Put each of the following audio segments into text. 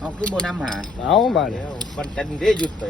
เอาคือโบนำหา เอาบาดนี้มันกันได้หยุดไป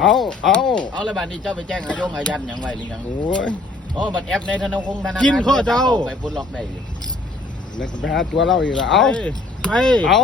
เอาเอาเอาแล้วบัดนี้เจ้าไปแจ้งอายงอายันหยังไว้หรือยังโอ้ย โอ้บัดแอปในธนาคารธนาคารกินข้อเจ้า ไปปลดล็อกได้ดิแล้วก็ไปหาตัวเราอีกแล้วเอาไป เอา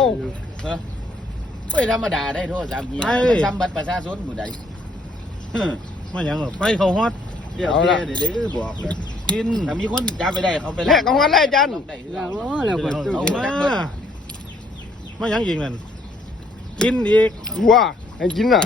เฮ้ยธรรมดาได้โทษสามเฮียไปมันซ้ำบัตรประชาชนผู้ใดมาอย่างเหรอไปเขาฮอตเดี๋ยวแกเดี๋ยวเดี๋ยวบอกเลยกิน ถ้ามีคนจับไปได้เขาไปแลกกับหัวไล่จันได้คือแล้วเอาแล้วก็ เอามา มาอย่างอีกนั่น กินอีกวัวให้กินน่ะ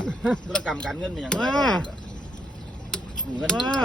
ธุรกรรมการเงินมันยังมาเงินมา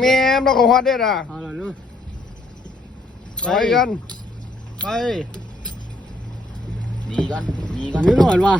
แม่มเราก็ฮอดได้ล่ะเอาละเนาะคอยกันไปดีก่อนดีก่อนนี่รอดว่ะ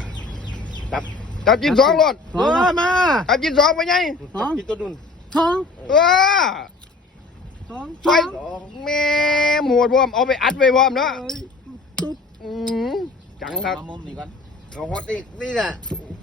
จับกินสองรถสเอองอมาจับกินสองไปไงสองกินตัวดุนสองเออสองไปแม่หมวดพร้อมเอาไปอัดไว้พร้อมเนาะตุ๊บอืมจังครับมามุมนี่ก่อน เขาฮอตอีกนี่แหละ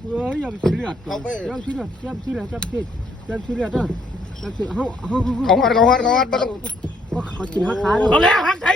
เอ้ยยำสีเลือดก่อนเอาไป ยำสีเลือดยำสีเลือดยำสียำสีเลือดเด้อยำสีเฮาเฮาเขาฮอดเขาฮอดเขาฮอดบ่ต้องว่าเขากินหักขาเด้อเอาแล้วหักใจ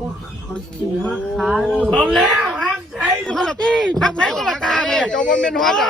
ว่าเขากินหักขาเด้อเอาแล้วหักใจหักตีหักใจคนละตาเลยเจ้าว่าเป็นฮอดอะ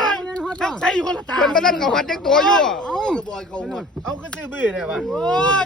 หักใจคนละตาเพิ่นมาตั้งเขาฮอดจักตัวอยู่อะเอาบอยเขาฮอตเอาก็ซื้อบื้อได้ป่ะ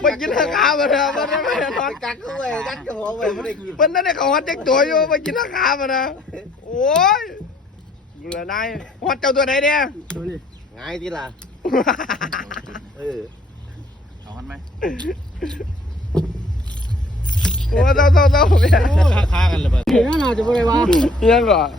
ไปกินหักขามาเถอะมันไม่ได้ฮอดกัดเข้าไปกัดกระเพาะไปไม่ได้คืนเพิ่นนั่นได้เขาฮอดจักตัวอยู่ไปกินหักขามานะโอ้ย เบื่อนายฮอดเจ้าตัวไหนเนี่ยตัวนี้ง่ายทีละเออเอาคันไหมโอ้เจ้าเจ้าเจ้าเนี่ยหักคากันเลยป่ะเห็นแล้วน่าจะบ่ได้ว่ายังก่อน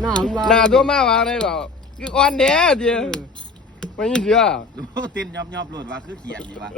หน้ามันว่าหน้าตัวมาวางได้ก่อนคืออ่อนแท้เดียวไม่มีเสือตินยอบยอบโหลดว่าคือเขียนนี่ว่า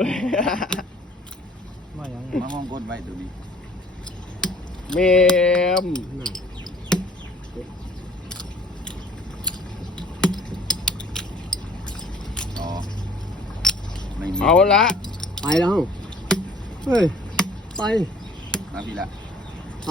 มาอย่างมาห้องก้นไว้ตัวนี้เมม อ๋อ ไม่มีเอาละไปแล้ว เฮ้ย ไปมาพี่ละไป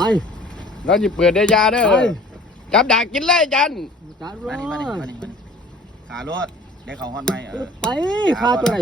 เราจะเปิดได้ยาเด้อไป จับดักกินเลยจันจัดรมานี่มานี่มาถนี่มานี่ขารถได้เขาฮอดไหมเออไปคาตัวไหน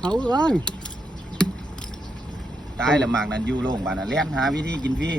เขาเอิ้นตายแล้วหมากนั้นอยู่โรงพยาบาลน่ะเลี้ยนหาวิธีกินฟรี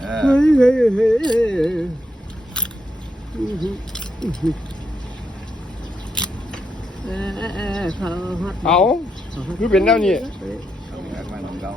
เออเฮ้ยเฮ้ยเฮ้ยเฮ้ย เออเออเออเขาฮัดเอาคือเป็นแนวนี้เอาเงินมาของเรา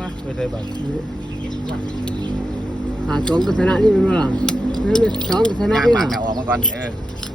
มาไปใส่บัตรหาสองกษณะนี่มันว่าเฮ้ยสองกษณะย่างนี่หมากน่ะออกมาก่อนเอ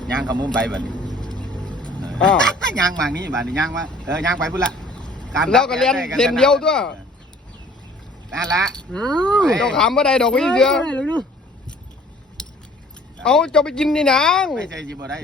อย่างเขามุมไปบัดนี้เออ้าวอย่างหมากนี้บัดนี้ย่างมาเออย่างไปพุ่นละเราก็เรียนเส้นเดียวตัวนั่นละเอ้า เจ้าขำไม่ได้ดอกพี่เสือได้เลยเนาะ เอาเจ้าไปกินนี่นางไม่ใช่จิบ่ได้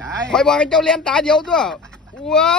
ได้คอยบอกให้เจ้าเรียนตาเดียวตัวว้า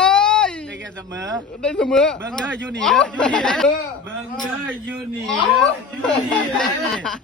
ยได้แค่เสมอได้เสมอเบิ่งเด้ออยู่นี่เด้ออยู่นี่เด้อเบิ่งเด้ออยู่นี่เด้ออยู่นี่เด้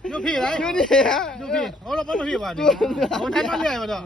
อยูพี่ไรอยู่นี่ยูพี่เอาเราไปพี่ว่ะนี่เอาแทงมาเรื่อยมาเถอะ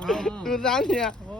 ดูสามเนี่ยโอ้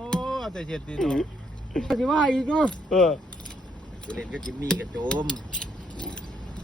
แต่เจ็ดดีตัวสิว่าอีกเนาะเออเล่นก็กินมีกระโจม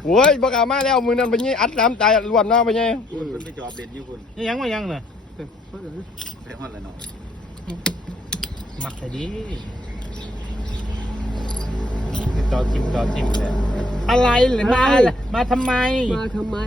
โว้ยบักอามาแล้วมือนั้นไปยี่อัดน้ำตายล้วนเนาะไปยี่คุณไปจอบเล่นอยู่คุณนี่ยังมายังเนี่ย ไปฮอดแล้วเนาะหมักแต่ดีจอจิ้มจอจิ้มเลยอะไรหรือมามาทำไม มาทำไม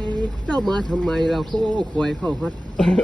เจ้ามาทำไมเราโค้ควยเข้าฮัด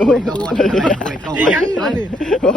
โอ้ยก็ฮอดอะไรโอ้ยก็ฮอดยังนี่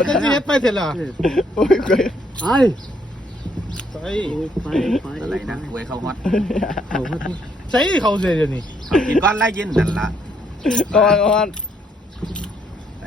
จะเฮ็ดไปเสร็จแล้วโอ้ยเกยไปใส่ไปไปอะไรนะโอ้ยเข้าฮอดเข้าฮัดใส่เขาเสียเดี๋ยวนี้กินก้อนไล่ยินนั่นละก่อนก่อน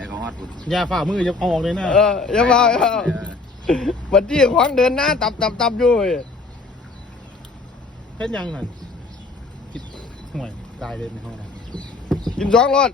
ไปเขาฮอดคุณยาฝ่ามือจะออกเลยนะเอออย่ามาอย่ามาวันที่ขวางเดินหน้าตับตับตับอยู่เว้ยเฮ็ดยังนั่นคิดห่วยตายเลยในห้องกินสองรถ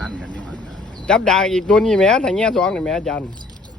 อันกันอยู่หันจับดากอีกตัวนี้แหม่ถ้าเงี้ยสองนี่แหม่อาจารย์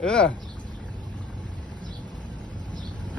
เออ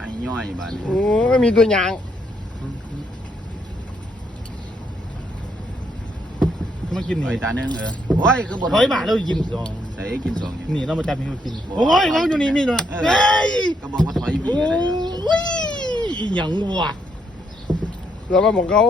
ให้ย่อยบ้านนี้โอ้ไม่มีตัวอย่างมากินถอยนี่ตาหนึงเออโอ้ยคือบนถอยมาแล้วกินสองใส่กินสองอยู่นี่เรามาจับให้เขากิน โอ้ยเขาอยู่นี่มีด้วยเฮ้ยก็บอกว่าถอยบีโอ้เลยยอีหยังวะเรามาบอกเขา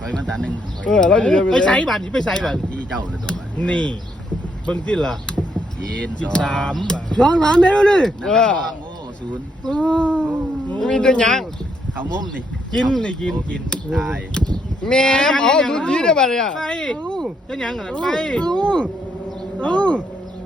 ถอยมาตาหนึงเออเราจะเดินไปไปใส่บัตรไปใส่บัตรที่เจ้าเลยตัวนี่เบิ่งที่ละกินสิบสามบาทสองสามเมตรเลยนั่นละโอ้สุ ศูนย์โอ้มีตัวหยังเขามุมนี่กินนี่กินโอ้กินตายแม่มเอาสุดทีได้ป่ะเนี่ยไปเอาเฮ็ดหยังน่ะเอาไปเอาเอา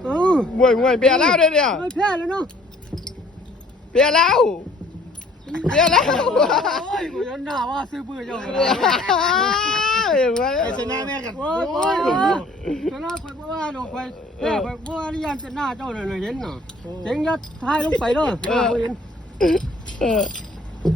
เอามวยมวยเปียแล้วเด้อเนี่ยไม่แพ้เลยเนาะเปียแล้วเปียแล้วโอ้ยกูยันด่าว่าซื้อบื้อเจ้าเลยเห็นไหมไปชนะแน่กันโอ้ยโอ้ยชนะข่อยบ่ว่าดอกข่อยแพ้ข่อยบ่ว่านี่ยันจะหน้าเจ้าเลยเลยเห็นเนาะเจ๋งยัดท้ายลงไปเด้อเออเห็นเออ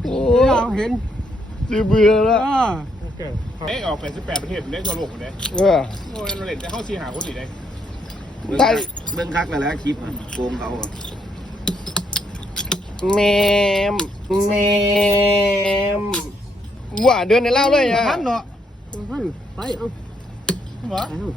โอ้เอยเห็นจือเบื่อแล้วอเอ้ออกไป18ปดประเทศได้ทั่วโลกหมดเลยเออโอ้ยเราเล่นแต่เข้าซีหาคนอีกได้ได้เบิ่งคักแล้วแหล้วคลิปอะโกงเขาอะแมมแมมว่าเดินในเล่าเลยอะท่านเนาะ ท่านไปเอาบ่ไปเฮา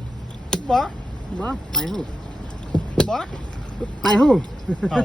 บ่บ่ไปเฮาบ่ไปเฮาเอา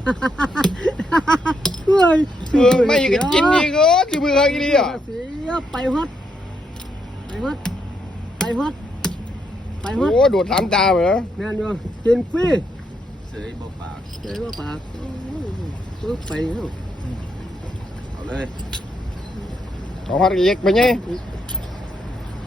เฮ้ยเออไม่ก็กินอีกเออจือเบื่อกี่ดีอะเสียไปฮอดไ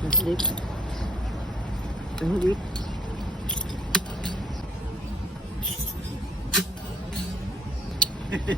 ปฮอดไปฮอดไปฮอดโอ้โดดสามตาเหรอแม่นอยู่กิฟรีเสยบ่ปากเจอว่าปากปึ๊บไปเฮาเอาเลยเอาฮัดไปไงไปฮอดอีกไปฮอดอีก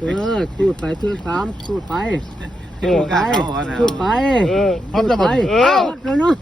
เออพูดไปพูดตามพูดไปเออไปพูดไปเออฮอตจะไปบ่เอ้าเลยเนาะ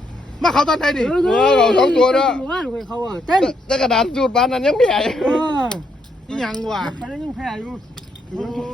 มาเขาตอนไหนดิเออเขาสองตัวเนอะบ้านของเขาอะเต้นแต่กระดาษสูตรบ้านนั้นยังแพ้อยู่ยังวะไปแล้วยังแพ้อยู่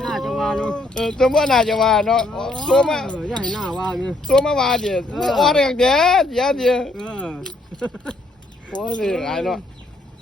น่าจะว่าเนาะเออตัวว่าน่าจะว่าเนาะตัวมาเอออย่าให้หน้าว่าเนี่ยตัวมาว่าเดี๋ยวไม่ออดอย่างเดียวเดี๋ยวเดี๋ยวเออโอ้ยนี่ไอ้เนาะ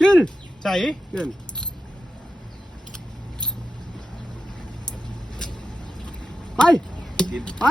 กินใส่นั่นไปไป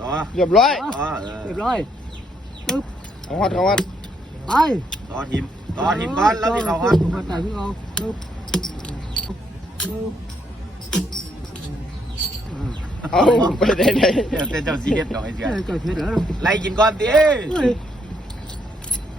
ต่อเรียบร้อยเรียบร้อยปึ๊บเอาฮัดเอาฮัดไปต่อทีมต่อทีมก่อนแล้วที่เขาฮอตมาแต่ที่เราปึ๊บปึ๊บ เอาไปได้ไหนเดี๋ยวเจ้าซีเฮ็ดดอกไอ้เสือเอ้ยเจ้าเฮ็ดเหรอไล่กินก่อนดิเฮ้ย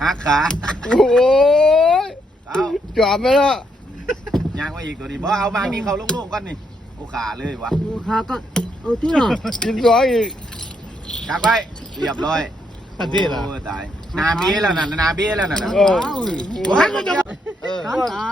หักขาโอ้ยเอาจอบไปแล้วย่างมาอีกตัวนี้บ่เอามางนี่เขาลูกๆก่อนนี่โอ้ขาเลยวะลูกค้าก็เอาที่หรอกินสองอีกกักไว้เรียบร้อยทันทีล่ะโอ้ตายนาเบี้แล้วน่ะนาเบี้แล้วน่ะเออโอ้ยก็จะเออตามตา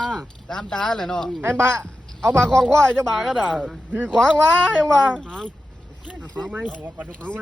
ตามตาเลยเนาะไอ้บะ เอามาคลองควายเจะบาก็ได้คือขวางไว้ยังว่าฟังไหมฟังไหม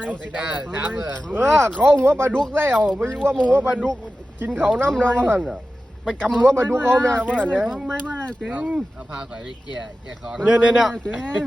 เออเขาหัวปลาดุกได้เอาไปว่ามันหัวปลาดุกกินเขาน้ำเนาะมันอะไปกำหัวปลาดุกเขาแม่มันเนี่ยฟังไหมว่าอะไรเก่งเอาพาไปแก่แก่คอเนี่ยเนี่ยเนี่ยเก่ง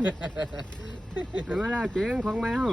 ไปมาแล้วเก่งฟังไหมเฮา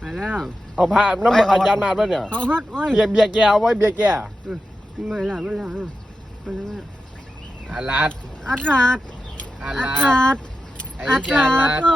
ไปแล้วเอาผ้าน้ำมันอาจารย์มาป่ะเนี่ยเขาฮัดโอ้ยเบียร์เบียร์แก้วไว้เบียร์แก้วไม่ละไม่ละไม่ละอาลาดอัดลาด อาอัลาดลาดดไอ้อัดเจ้าลาลาดดโอ้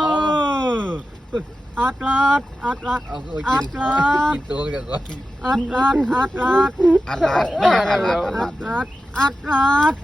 อัดลาดอัดลาดเอาคืออักินดลาดกินตัวเดี๋ยวก่อนอัดลาดอัดลาดอาลาดไม่ใช่อาลาดอาอัลาดดลาดอัดลาด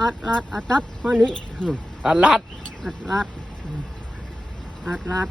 อัดลาดอัดตับมานี่อัดลัดอัดลาดอัดลาด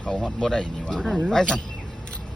เขาฮอตบ่ได้นี่วะบ่ได้เหรอไปสั่ง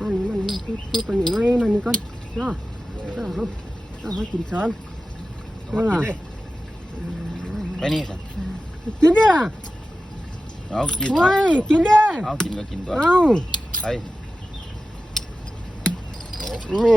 มานี่มานี่ปุ๊บปุ๊บไปนี่มานี่มานี่ก่อนรอรอเขารอเขากินซ้อนรอ ไปนี่สั่งกินดิล่ะเอากินโอ้ยกินดิเอากินก็กินตัวเอาไปแม่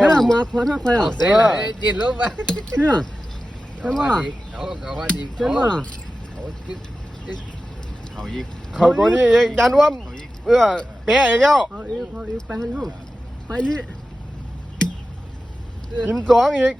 เฮ้ยมาขวานมาขวานอะเสร็จแล้วกินลูกไปเนี่ยใช่ไหมล่ะเอาเอาว่าดีใช่ไหมล่ะเอาเอาอีกเขาตัวนี้เองยันว่มเออแปะอีกแล้วเอาอีกเอาอีกไปหันห้องไปนี่กินสองอีก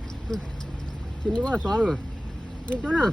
กินดีว่าสองอะ กินตัวน่ะ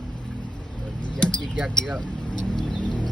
อยากกินอยากกินแล้ว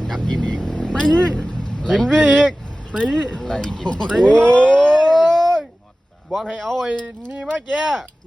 อยากกินอีกไปนี่กินพี่อีกไปนี่ไล่กินไปโอ้นี่ยบอกให้เอาไอ้นี่มาแก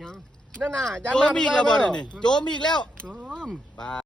ยังนั่นน่ะยันโจมีอีกแล้วบ่เนี่ยนี่โจมีอีกแล้วสองปลา